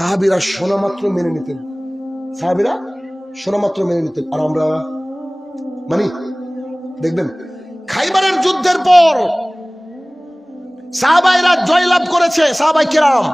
সাহাবিরা শোনা মাত্র মেনে নিতেন। সাহাবিরা শোনা মাত্র মেনে নিতেন। আর আমরা, মানি, দেখবেন, খাইবারের যুদ্ধের পর সাহাবাইরা জয়লাভ করেছে, সাহাবাই কেরাম।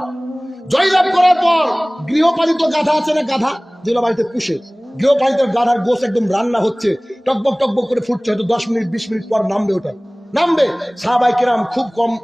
জয়লাভ করার পর গৃহপালিত গাধা আছে না গাধা? যেগুলো বাড়িতে পুষে। গৃহপালিত গাধার গোস একদম রান্না হচ্ছে, টকবক টকবক করে ফুটছে, হয়তো দশ মিনিট, বিশ মিনিট পর নামবে ওটা। নামবে। সাহাবাই কেরাম খুব কম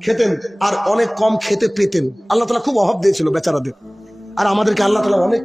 খেতেন, আর অনেক কম খেতে পেতেন। আল্লাহ তালা খুব অভাব দিয়েছিল বেচারাদের। আর আমাদেরকে আল্লাহ তালা অনেক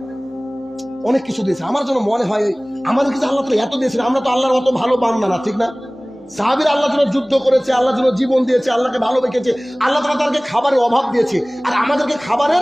অনেক কিছু দিয়েছে। আমার জন্য মনে হয়, আমাদের কাছে আল্লাহ তালা এত দিয়েছেন, আমরা তো আল্লাহর অত ভালো বান্দা না ঠিক না? সাহাবির আল্লাহ জন্য যুদ্ধ করেছে, আল্লাহ জন্য জীবন দিয়েছে, আল্লাহকে ভালো ভালোবেসেছে, আল্লাহ তালা তাদেরকে খাবারের অভাব দিয়েছে, আর আমাদেরকে খাবারের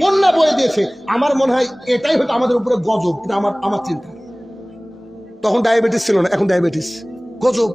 বন্যা বয়ে দিয়েছে। আমার মনে হয় এটাই হয়তো আমাদের উপরে গজব, এটা আমার আমার চিন্তা। তখন ডায়াবেটিস ছিল না, এখন ডায়াবেটিস। গজব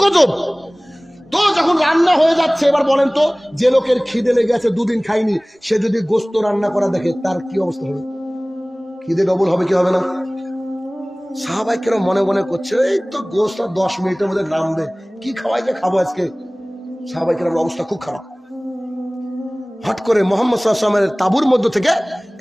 গজব। তো যখন রান্না হয়ে যাচ্ছে, এবার বলেন তো, যে লোকের খিদে লেগে আছে দুদিন খাইনি সে যদি গোস্ত রান্না করা দেখে, তার কি অবস্থা হবে? খিদে ডবল হবে কি হবে না? সাহাবাই কেন মনে মনে করছে, এই তো গোস্ত দশ মিনিটের মধ্যে নামবে, কি খাওয়াই যে খাব আজকে? সাহাবাই কেন অবস্থা খুব খারাপ। হট করে মোহাম্মদ সাল্লামের তাবুর মধ্য থেকে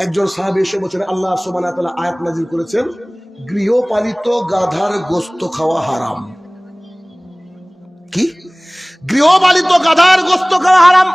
একজন সাহাবি এসে বলছেন, আল্লাহ সোমান আয়াত নাজির করেছেন, গৃহপালিত গাধার গোস্ত খাওয়া হারাম। কি? গৃহপালিত গাধার গোস্ত খাওয়া হারাম।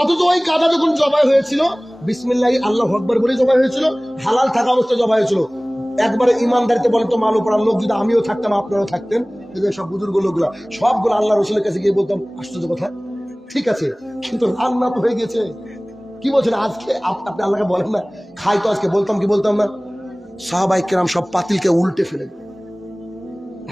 অথচ ওই গাধা যখন জবাই হয়েছিল, বিসমিল্লাহ আল্লাহ আকবর বলে জবাই হয়েছিল, হালাল থাকা অবস্থায় জবাই হয়েছিল। একবারে ইমানদারিতে বলে তো, মালো পড়ার লোক যদি আমিও থাকতাম, আপনারাও থাকতেন। সব বুজুর্গ লোকগুলা সবগুলো আল্লাহ রসুলের কাছে গিয়ে বলতাম, আশ্চর্য কথা। ঠিক আছে, কিন্তু রান্না তো হয়ে গেছে। কি বলছেন, আজকে আপ- আপনি আল্লাহকে বলেন না, খাই তো আজকে, বলতাম কি বলতাম না? সাহাবাই কেরাম সব পাতিলকে উল্টে ফেলে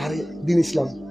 আরে, দিন ইসলাম।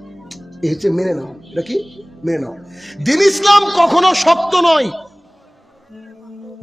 এ হচ্ছে মেনে নাও। এটা কি? মেনে নাও। দিন ইসলাম কখনো শক্ত নয়।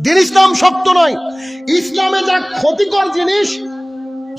দিন ইসলাম শক্ত নয়। ইসলামে যা ক্ষতিকর জিনিস,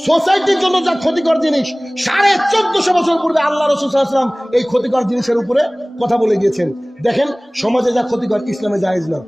সোসাইটির জন্য যা ক্ষতিকর জিনিস, সাড়ে চোদ্দশো বছর পূর্বে আল্লাহ রসুলাম এই ক্ষতিকর জিনিসের উপরে কথা বলে গিয়েছেন। দেখেন, সমাজে যা ক্ষতিকর, ইসলামে জায়েজ না।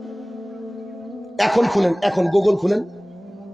এখন খুলেন, এখন গুগল খুলেন।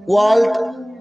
ওয়ার্ল্ড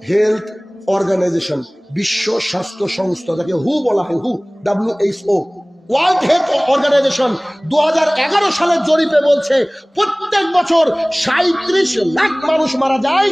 হেলথ অর্গানাইজেশন বিশ্ব স্বাস্থ্য সংস্থা, যাকে হু বলা হয়, হু W H O world health organization দু হাজার সালের জরিপে বলছে, প্রত্যেক বছর সাঁত্রিশ লাখ মানুষ মারা যায়।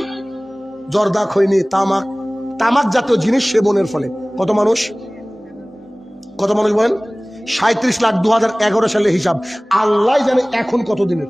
জর্দা, খৈনি, তামাক তামাক জাতীয় জিনিস সেবনের ফলে। কত মানুষ? কত মানুষ বলেন? সাঁত্রিশ লাখ দু হাজার সালের হিসাব। আল্লাহ জানে এখন কত দিনের।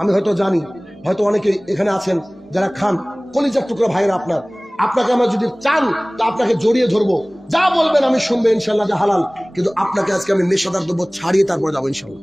আমি হয়তো জানি, হয়তো অনেকে এখানে আছেন যারা খান। কলিজার টুকরা ভাইয়েরা আপনার। আপনাকে আমরা যদি চান, তা আপনাকে জড়িয়ে ধরবো। যা বলবেন আমি শুনব, ইনশাল্লাহ, যা হালাল। কিন্তু আপনাকে আজকে আমি নেশাদার দ্রব্য ছাড়িয়ে তারপরে যাব, ইনশাল্লাহ।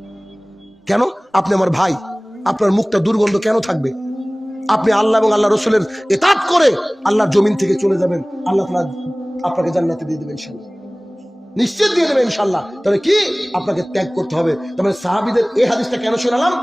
কেন? আপনি আমার ভাই। আপনার মুখটা দুর্গন্ধ কেন থাকবে? আপনি আল্লাহ এবং আল্লাহ রসুলের এতাত করে আল্লাহর জমিন থেকে চলে যাবেন। আল্লাহ তালা আপনাকে জান্নাতে দিয়ে দেবেন, ইনশাল্লাহ। নিশ্চিত দিয়ে দেবে ইনশাল্লাহ। তাহলে কি? আপনাকে ত্যাগ করতে হবে। তবে সাহাবিদের এই হাদিসটা কেন শোনালাম?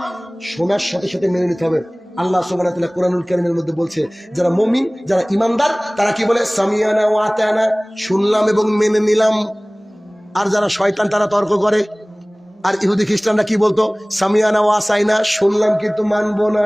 শোনার সাথে সাথে মেনে নিতে হবে। আল্লাহ ওয়া কোরআনুল কারীমের মধ্যে বলছে, যারা মুমিন, যারা ইমানদার তারা কি বলে? সামিয়ানা ওয়া আতানা। শুনলাম এবং মেনে নিলাম। আর যারা শয়তান, তারা তর্ক করে। আর ইহুদি খ্রিস্টানরা কি বলতো? সামিয়ানা ওয়া সাইনা শুনলাম কিন্তু মানবো না।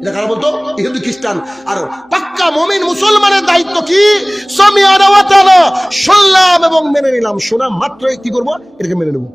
এটা কারা বলতো? ইহুদি খ্রিস্টান। আর পাক্কা মমিন মুসলমানের দায়িত্ব কি? সামিয়ানা ওয়া তাআলা শুনলাম এবং মেনে নিলাম। শোনা মাত্রই কি করব? এটাকে মেনে নেব।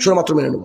শোনা মাত্র মেনে নেব।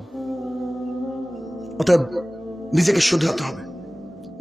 অতএব নিজেকে শুধরাতে হবে।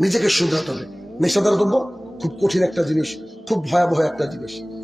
নিজেকে শুধরাতে হবে। নেশাদার দ্রব্য খুব কঠিন একটা জিনিস, খুব ভয়াবহ একটা জিনিস।